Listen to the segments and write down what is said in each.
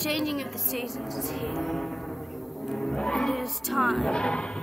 changing of the seasons is here. And it is time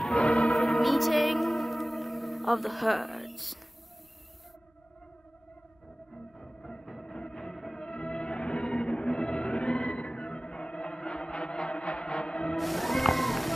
for the meeting of the herds.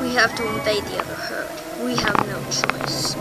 We have to invade the other herd. We have no choice.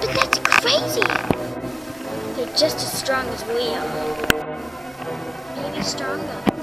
But that's crazy! They're just as strong as we are. Maybe stronger.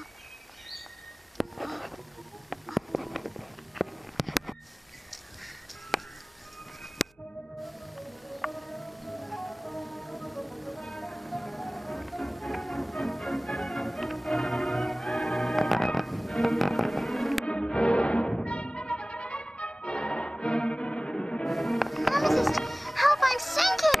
Amethyst, help, I'm sinking!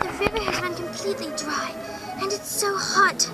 The river has run completely dry, and it's so hot.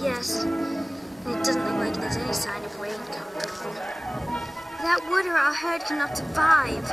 Yes, and it doesn't look like there's any sign of rain coming on. Without water, our herd cannot survive.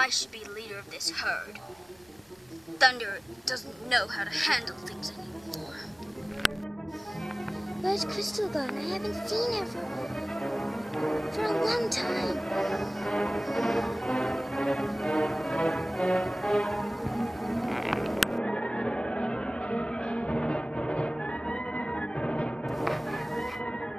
I should be leader of this herd. Thunder doesn't know how to handle things anymore. Where's Crystal gone? I haven't seen her for, for a long time.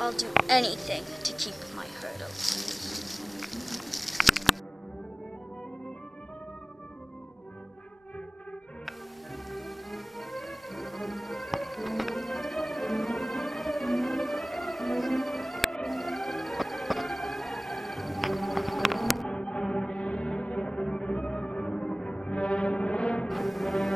I'll do anything to keep my alive.